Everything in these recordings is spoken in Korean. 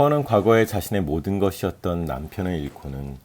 펀은 과거에 자신의 모든 것이었던 남편을 잃고는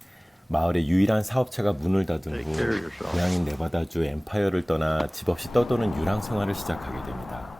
마을의 유일한 사업체가 문을 닫은 후 고향인 네바다주 엠파이어를 떠나 집 없이 떠도는 유랑 생활을 시작하게 됩니다.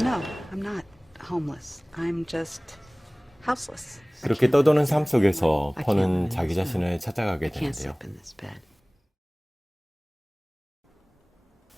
No, I'm not homeless. I'm just houseless. 그렇게 떠도는 삶 속에서 in 자기 자신을. 찾아가게 되는데요.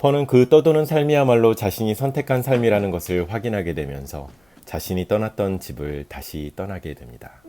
펀은 그 떠도는 삶이야말로 자신이 선택한 삶이라는 것을 확인하게 되면서 자신이 떠났던 집을 다시 떠나게 됩니다.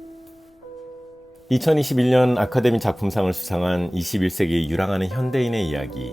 2021년 아카데미 작품상을 수상한 21세기 유랑하는 현대인의 이야기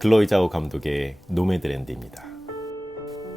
글로이자오 감독의 노매드랜드입니다.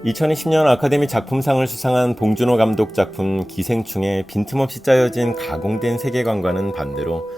2020년 아카데미 작품상을 수상한 봉준호 감독 작품 기생충의 빈틈없이 짜여진 가공된 세계관과는 반대로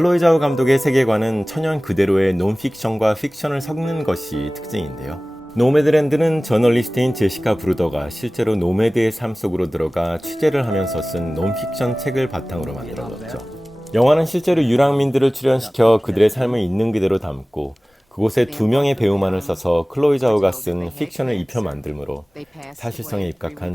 클로이자오 감독의 세계관은 천연 그대로의 논픽션과 픽션을 섞는 것이 특징인데요. 노매드랜드는 저널리스트인 제시카 브루더가 실제로 노매드의 삶 속으로 들어가 취재를 하면서 쓴 논픽션 책을 바탕으로 만들어졌죠. 영화는 실제로 유랑민들을 출연시켜 그들의 삶을 있는 그대로 담고 그곳에 두 명의 배우만을 써서 클로이자오가 쓴 픽션을 입혀 만들므로 사실성에 입각한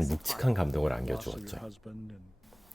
묵직한 감동을 안겨주었죠.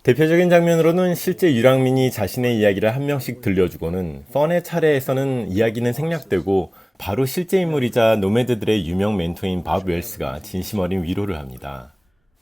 대표적인 장면으로는 실제 유랑민이 자신의 이야기를 한 명씩 들려주고는 펀의 차례에서는 이야기는 생략되고 바로 실제 인물이자 노매드들의 유명 멘토인 밥 웰스가 진심 어린 위로를 합니다.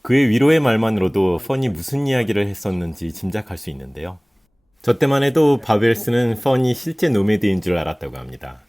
그의 위로의 말만으로도 펀이 무슨 이야기를 했었는지 짐작할 수 있는데요. 저 때만 해도 밥 웰스는 펀이 실제 노매드인 줄 알았다고 합니다.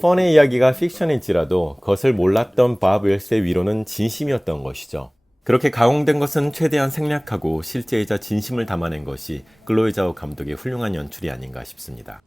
펀의 이야기가 픽션일지라도 그것을 몰랐던 밥 웰스의 위로는 진심이었던 것이죠. 그렇게 가공된 것은 최대한 생략하고 실제이자 진심을 담아낸 것이 글로이자오 감독의 훌륭한 연출이 아닌가 싶습니다.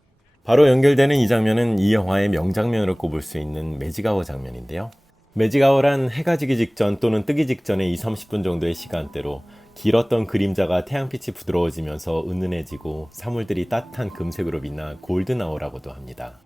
바로 연결되는 이 장면은 이 영화의 명장면으로 꼽을 수 있는 매지가워 장면인데요. 매지가워란 해가 지기 직전 또는 뜨기 직전의 2, 30분 정도의 시간대로 길었던 그림자가 태양빛이 부드러워지면서 은은해지고 사물들이 따뜻한 금색으로 빛나 골든아워라고도 합니다.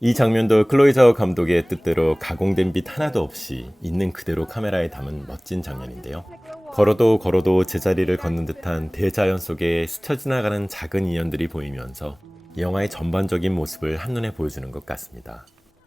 이 장면도 클로이 자오 감독의 뜻대로 가공된 빛 하나도 없이 있는 그대로 카메라에 담은 멋진 장면인데요. 걸어도 걸어도 제자리를 걷는 듯한 대자연 속에 스쳐 지나가는 작은 인연들이 보이면서 영화의 전반적인 모습을 한눈에 보여주는 것 같습니다.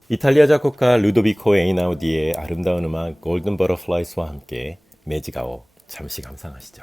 이탈리아 작곡가 루도비코 에이나우디의 아름다운 음악 골든 버터플라이스와 함께 매지가워 잠시 감상하시죠.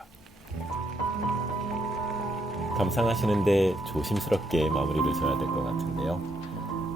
감상하시는데 조심스럽게 마무리를 져야 될 것 같은데요.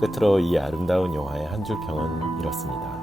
끝으로 이 아름다운 영화의 한 줄 평은 이렇습니다.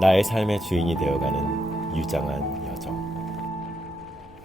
나의 삶의 주인이 되어가는 유장한 여정.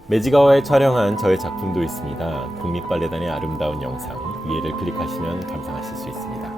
매지가와에 촬영한 저의 작품도 있습니다. 국립발레단의 아름다운 영상 위에를 클릭하시면 감상하실 수 있습니다.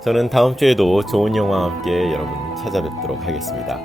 저는 다음 주에도 좋은 영화와 함께 여러분 찾아뵙도록 하겠습니다.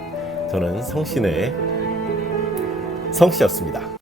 저는 성신의 성씨였습니다.